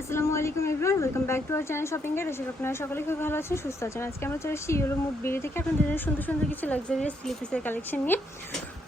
আসসালামু আলাইকুম everyone welcome back to our channel shopping guide আশা আপনারা সকলে খুব ভালো আছেন সুস্থ আছেন আজকে আমরা চলে এসেছি ইউলো মুভ বিড়ি থেকে আপনাদের সুন্দর সুন্দর কিছু লাক্সারিয়াস স্লিপিসের কালেকশন নিয়ে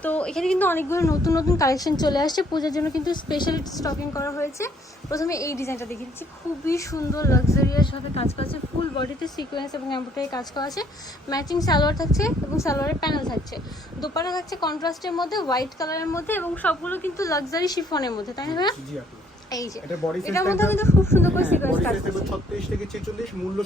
তো এখানে কিন্তু অনেকগুলো নতুন নতুন কালেকশন চলে আসছে পূজার জন্য কিন্তু স্পেশালি স্টকিং করা হয়েছে প্রথমে এই ডিজাইনটা দেখে দিচ্ছি খুবই সুন্দর লাক্সারিয়াসভাবে কাজ করা আছে ফুল বডিতে সিকোয়েন্স এবং এম্ব্রয়ডারি কাজ করা আছে ম্যাচিং সালোয়ার থাকছে এবং সালোয়ারের প্যানেল থাকছে দোপাটা থাকছে কন্ট্রাস্টের মধ্যে হোয়াইট কালারের মধ্যে এবং সবগুলো কিন্তু লাক্সারি শিফনের মধ্যে তাই না ভাইয়া এই যে এটা বডি এটার মধ্যে কিন্তু খুব সুন্দর করে সিকোয়েন্স কাজ সাইজ 36 থেকে 46 মূল্য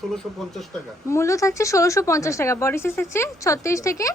1650 টাকা। মূল্য থাকছে ষোলোশো পঞ্চাশ টাকা বডি সাইজ থাকছে ছত্রিশ থেকে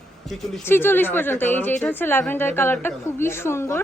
46 পর্যন্ত। এই যে এটা হচ্ছে ল্যাভেন্ডার কালারটা খুবই সুন্দর।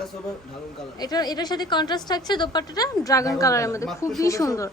এটা এটার সাথে কন্ট্রাস্ট থাকছে দোপাট্টাটা ড্রাগন কালারের মধ্যে। খুবই সুন্দর।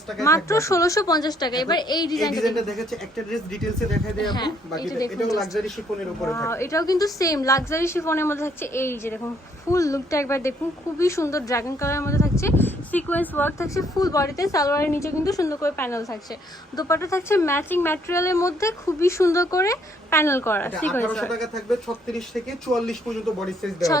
মাত্র ষোলোশো পঞ্চাশ টাকা। এবার এই এই ডিজাইনটা ডিজাইনটা একটা ড্রেস ডিটেইলসে দেখাই দেই আপু হ্যাঁ, বাকি এটাও লাক্সারি শিফনের উপরে থাকে এটাও কিন্তু সেম লাক্সারি শিফনের মধ্যে থাকছে এই যে দেখুন। ফুল লুকটা একবার দেখুন। খুবই সুন্দর ড্রাগন কালারের মধ্যে থাকছে। সিকোয়েন্স ওয়ার্ক থাকছে ফুল বডিতে সালোয়ারের নিচে কিন্তু সুন্দর করে প্যানেল থাকছে। দোপাটা থাকছে ম্যাচিং ম্যাটেরিয়ালের মধ্যে খুবই সুন্দর করে প্যানেল করা। সিকোয়েন্স 1800 টাকা থাকবে 36 থেকে 44 পর্যন্ত বডি সাইজ দেওয়া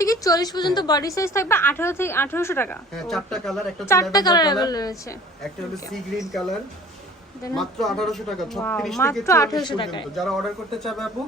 থেকে চল্লিশ পর্যন্ত বডি সাইজ থাকবে আঠারো থেকে আঠারোশো টাকা। হ্যাঁ চারটা কালার একটা চারটা কালার রয়েছে। একটা হলো সি গ্রিন কালার মাত্র 1800 টাকা 36 থেকে মাত্র 44 1800 টাকায়। যারা অর্ডার করতে চাবে আপু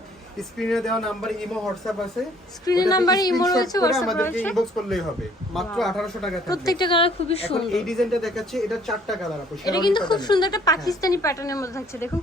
স্ক্রিনে দেওয়া নাম্বার ইমো হোয়াটসঅ্যাপ আছে। স্ক্রিনে নাম্বার ইমো রয়েছে হোয়াটসঅ্যাপ আমাদেরকে ইনবক্স করলেই হবে। মাত্র 1800 টাকা প্রত্যেকটা কালার খুবই সুন্দর। এই ডিজাইনটা দেখাচ্ছি এটা চারটা কালার আপু এটা কিন্তু খুব সুন্দর একটা পাকিস্তানি প্যাটার্নের মধ্যে থাকছে। দেখুন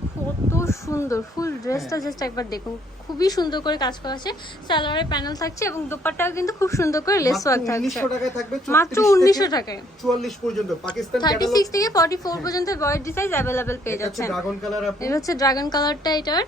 কত সুন্দর ফুল ড্রেসটা হ্যাঁ। জাস্ট একবার দেখুন। খুবই সুন্দর করে কাজ করা আছে। সালোয়ারের প্যানেল থাকছে এবং দোপাট্টাও কিন্তু খুব সুন্দর করে লেস ওয়ার্ক থাকছে। 1900 টাকায় থাকবে মাত্র 36 উনিশশো টাকায়। 44 পর্যন্ত। পাকিস্তান থার্টি ক্যাটালগ সিক্স থেকে ফর্টি ফোর পর্যন্ত বয়ের ডিজাইন অ্যাভেলেবেল পেয়ে এটা হচ্ছে যাচ্ছেন। ড্রাগন কালার এটা হচ্ছে ড্রাগন কালারটা এটার.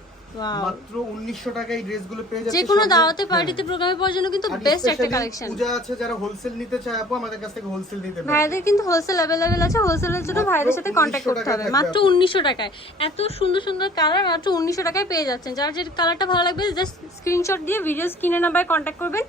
মাত্র 1900 টাকায় এই ড্রেসগুলো পেয়ে যাচ্ছে যে কোনো দাওয়াতে। পার্টিতে প্রোগ্রামে পাওয়ার জন্য কিন্তু বেস্ট একটা কালেকশন পূজা আছে যারা হোলসেল নিতে চায় আপু আমাদের কাছ থেকে হোলসেল নিতে পারে। ভাইদের কিন্তু হোলসেল অ্যাভেলেবেল আছে হোলসেলের জন্য ভাইদের সাথে কন্ট্যাক্ট করতে হবে। মাত্র থাকবে উনিশশো টাকায়। এত সুন্দর সুন্দর কালার মাত্র উনিশশো টাকায় পেয়ে যাচ্ছেন। যার যে কালারটা ভালো লাগবে জাস্ট স্ক্রিনশট দিয়ে ভিডিও স্ক্রিনের নাম্বারে কন্ট্যাক্ট করবেন।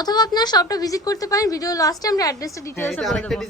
অথবা আপনার শপটা ভিজিট করতে পারেন ভিডিও লাস্টে আমরা অ্যাড্রেসটা ডিটেলসে এটা বলে দেবো।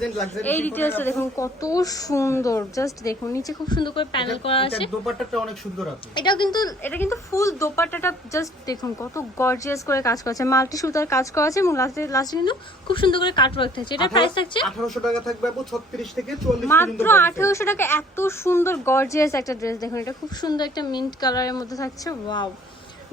এই ডিটেলসটা দেখুন কত সুন্দর। জাস্ট দেখুন নিচে খুব সুন্দর করে প্যানেল করা আছে। দোপাট্টাটা অনেক সুন্দর আপু এটাও কিন্তু এটা কিন্তু ফুল দোপাটাটা জাস্ট দেখুন কত গর্জিয়াস করে কাজ করা আছে। মাল্টি সুতার কাজ করা আছে এবং লাস্টে লাস্টে কিন্তু খুব সুন্দর করে কাট ওয়ার্ক থাকছে এটা প্রাইস থাকছে 1800 টাকা থাকবে আপু 36 থেকে 44 পর্যন্ত মাত্র body size। আঠেরোশো টাকা এত সুন্দর গর্জিয়াস একটা ড্রেস দেখুন এটা খুব সুন্দর একটা মিন্ট কালারের মধ্যে থাকছে। ওয়াও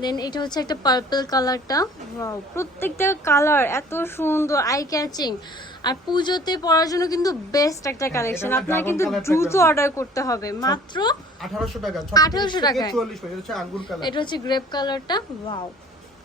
দেন এটা হচ্ছে একটা পার্পল কালারটা প্রত্যেকটা কালার এত সুন্দর আই ক্যাচিং আর পুজোতে পড়ার জন্য কিন্তু বেস্ট একটা কালেকশন হ্যাঁ, আপনার কিন্তু দ্রুত অর্ডার করতে হবে। মাত্র 1800 টাকা 1800 থেকে টাকায়। 44 পর্যন্ত হচ্ছে আঙ্গুর কালার এটা হচ্ছে গ্রেপ কালারটা ওয়াও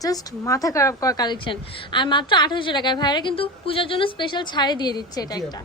জাস্ট মাথা খারাপ করা কালেকশন আর মাত্র আঠারোশো টাকায়। ভাইরা কিন্তু পূজার জন্য স্পেশাল ছাড়ে দিয়ে দিচ্ছে এটা একটা।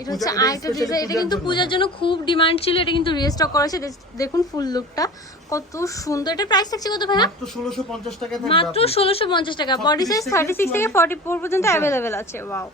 এটা হচ্ছে আরেকটা ডিজাইন এটা কিন্তু পূজার জন্য খুব ডিমান্ড ছিল। এটা কিন্তু রিস্টক করা হয়েছে। দেখুন ফুল লুকটা কত সুন্দর। এটা প্রাইস থাকছে কত ভাইয়া? মাত্র 1650 টাকা মাত্র ষোলোশো পঞ্চাশ টাকা। 36 বডি সাইজ থার্টি সিক্স থেকে ফর্টি ফোর পর্যন্ত অ্যাভেলেবেল আছে। ওয়াও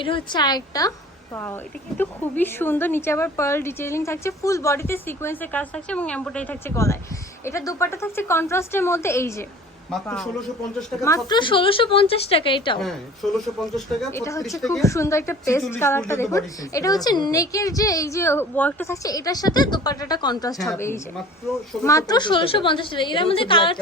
এটা হচ্ছে আরেকটা। ওয়াও এটা কিন্তু খুবই সুন্দর। নিচে আবার পার্ল ডিটেইলিং থাকছে। ফুল বডিতে সিকোয়েন্সের কাজ থাকছে এবং এমব্রয়ডারি থাকছে গলায়। এটা দুপাটা থাকছে কন্ট্রাস্টের মধ্যে এই যে। মাত্র 1650 টাকা মাত্র ষোলোশো পঞ্চাশ টাকা এটাও। হ্যাঁ 1650 টাকা এটা হচ্ছে খুব সুন্দর একটা পেস্ট কালারটা দেখুন। এটা হচ্ছে নেকের যে এই যে ওয়ার্কটা থাকছে এটার সাথে দোপাট্টাটা কন্ট্রাস্ট হ্যাঁ, হবে এই যে। মাত্র মাত্র 1650 ষোলোশো টাকা। পঞ্চাশ টাকা। এর মধ্যে কালার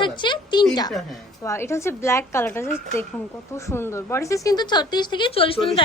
থাকছে তিনটা। হ্যাঁ। এটা হচ্ছে ব্ল্যাক কালারটা জাস্ট দেখুন কত সুন্দর। বডি সাইজ কিন্তু ছত্রিশ থেকে চল্লিশ 40 পর্যন্ত।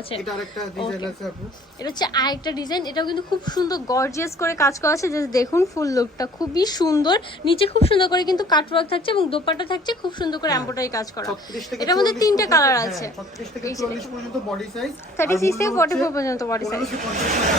আছে। এটা আরেকটা ডিজাইন আছে আপু এটা হচ্ছে আরেকটা ডিজাইন এটাও কিন্তু খুব সুন্দর গর্জিয়াস করে কাজ করা আছে। জাস্ট দেখুন ফুল লুকটা খুবই সুন্দর। নিচে খুব সুন্দর করে কিন্তু কাটওয়ার্ক থাকছে এবং দোপাট্টা থাকছে খুব সুন্দর করে এমব্রয়ডারি কাজ করা। 36 এটার মধ্যে তিনটা কালার হ্যাঁ, আছে। 36 থেকে 40 পর্যন্ত বডি সাইজ থার্টি সিক্স থেকে ফর্টি ফোর পর্যন্ত বডি সাইজ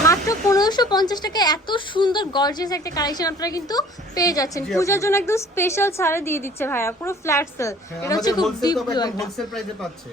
মাত্র পনেরোশো পঞ্চাশ টাকায় এত সুন্দর গর্জিয়াস একটা কালেকশন আপনারা কিন্তু পেয়ে যাচ্ছেন। পূজার জন্য একদম স্পেশাল ছাড়ে দিয়ে দিচ্ছে ভাইয়া পুরো ফ্ল্যাট সেল এটা হচ্ছে খুব ডিপ ব্লু একটা। হোলসেল প্রাইসে পাচ্ছে।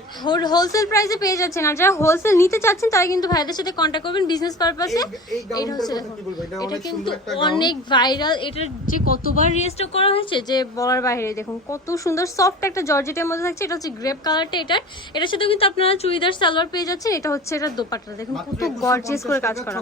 হোলসেল প্রাইসে পেয়ে যাচ্ছেন। আর যারা হোলসেল নিতে চাচ্ছেন তারা কিন্তু ভাইদের সাথে কন্ট্যাক্ট করবেন বিজনেস পারপাসে এটা হচ্ছে এটা কিন্তু অনেক ভাইরাল এটার যে কতবার রিস্টক করা হয়েছে যে বলার বাইরে দেখুন কত সুন্দর সফট একটা জর্জেটের মধ্যে থাকছে। এটা হচ্ছে গ্রেপ কালারটা এটার। এটার সাথে কিন্তু আপনারা চুড়িদার সালোয়ার পেয়ে যাচ্ছেন। এটা হচ্ছে এটার দোপাট্টা। দেখুন কত গর্জিয়াস করে কাজ করা।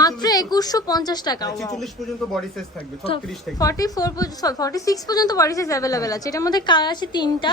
মাত্র 46 একুশশো পঞ্চাশ টাকা 46 পর্যন্ত বডি সাইজ থাকবে 36 থেকে। ফর্টি ফোর ফর্টি সিক্স পর্যন্ত বডি সাইজ অ্যাভেলেবেল আছে। এটার মধ্যে কালার আছে তিনটা।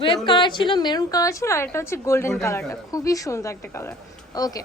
গ্রেপ কালার ছিল মেরুন কালার ছিল আর এটা হচ্ছে গোল্ডেন কালারটা খুবই সুন্দর একটা কালার ওকে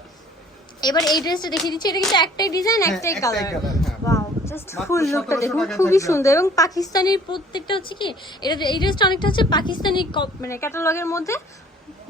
এবার এই ড্রেসটা দেখিয়ে দিচ্ছি। এটা কিন্তু একটাই ডিজাইন হ্যাঁ, একটাই কালার হ্যাঁ। ওয়াও জাস্ট ফুল লুকটা দেখুন খুবই সুন্দর এবং পাকিস্তানির প্রত্যেকটা হচ্ছে কি এটা এই ড্রেসটা অনেকটা হচ্ছে পাকিস্তানি মানে ক্যাটালগের মধ্যে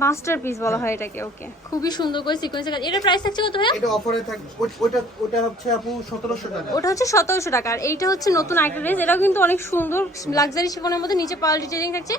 মাস্টার পিস বলা হয় এটাকে ওকে। খুবই সুন্দর করে সিকোয়েন্সের কাজ এটার প্রাইস থাকছে কত এটা অফারে থাকবে ওইটা ওটা হচ্ছে আপু সতেরোশো টাকা। ওটা হচ্ছে সতেরোশো টাকা। আর এইটা হচ্ছে নতুন আরেকটা ড্রেস এটাও কিন্তু অনেক সুন্দর লাক্সারি শিফনের মধ্যে নিচে পাল ডিটেলিং থাকছে।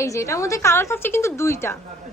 এই যে এটার মধ্যে কালার থাকছে কিন্তু দুইটা।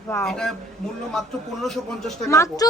Wow. এটা মূল্য মাত্র পনেরোশো পঞ্চাশ টাকা মাত্র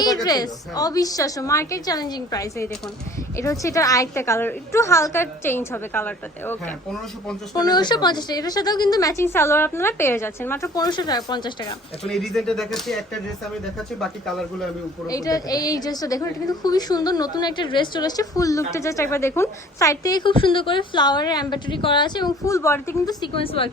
এই ড্রেস হ্যাঁ। অবিশ্বাস্য মার্কেট চ্যালেঞ্জিং প্রাইস এই দেখুন। এটা হচ্ছে এটার আরেকটা কালার একটু হালকা চেঞ্জ হবে কালারটাতে ওকে। হ্যাঁ পনেরোশো পঞ্চাশ পনেরোশো পঞ্চাশ টাকা। এটার সাথেও কিন্তু ম্যাচিং সালোয়ার আপনারা পেয়ে যাচ্ছেন। মাত্র পনেরোশো টাকা পঞ্চাশ টাকা। এখন এই ডিজাইনটা দেখাচ্ছি একটা ড্রেস আমি দেখাচ্ছি বাকি কালারগুলো আমি উপরে এইটা এই এই ড্রেসটা দেখুন এটা কিন্তু খুবই সুন্দর নতুন একটা ড্রেস চলে এসেছে ফুল লুকটা জাস্ট একবার দেখুন। সাইড থেকে খুব সুন্দর করে ফ্লাওয়ারের এমব্রয়ডারি করা আছে এবং ফুল বডিতে কিন্তু সিকোয়েন্স ওয়ার্ক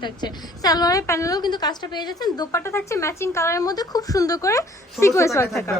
থাকছে। সালোয়ারের প্যানেলেও কিন্তু কাজটা পেয়ে যাচ্ছেন দোপাট্টা থাকছে ম্যাচিং কালারের মধ্যে খুব সুন্দর করে সিকোয়েন্স ওয়ার্ক থাকা।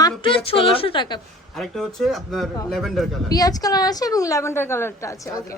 মাত্র ষোলোশো। টাকা। আরেকটা হচ্ছে আপনার ল্যাভেন্ডার কালার। পিঁয়াজ কালার আছে এবং ল্যাভেন্ডার কালারটা আছে ওকে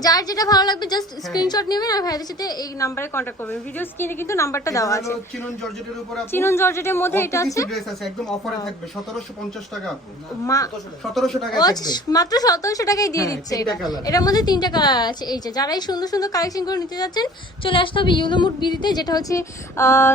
যার যেটা ভালো লাগবে জাস্ট হ্যাঁ। স্ক্রিনশট নেবেন আর ভাইদের সাথে এই নাম্বারে কন্ট্যাক্ট করবেন। ভিডিও স্ক্রিনে কিন্তু নাম্বারটা দেওয়া আছে। চিনন জর্জেটের উপর আপু। চিনন জর্জেটের মধ্যে এটা আছে। ড্রেস আছে একদম অফারে থাকবে। সতেরোশো পঞ্চাশ টাকা আপু। মা- সতেরোশো টাকা থাকবে। মাত্র সতেরোশো টাকায় দিয়ে হ্যাঁ, দিচ্ছে এটা। এটার মধ্যে তিনটা কালার আছে। এই যে যারা এই সুন্দর সুন্দর কালেকশন করে নিতে যাচ্ছেন চলে আসতে হবে ইউলোমুট বিড়িতে যেটা হচ্ছে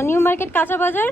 নিউ মার্কেট কাঁচা বাজার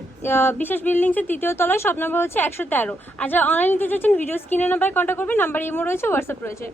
বিশেষ বিল্ডিংস এর তৃতীয় তলায় সব নাম্বার হচ্ছে একশো তেরো। আর যারা অনলাইন নিতে চাইছেন ভিডিও স্ক্রিনের নাম্বার কন্ট্যাক্ট করবেন নাম্বার ইমো রয়েছে হোয়াটসঅ্যাপ রয়েছে।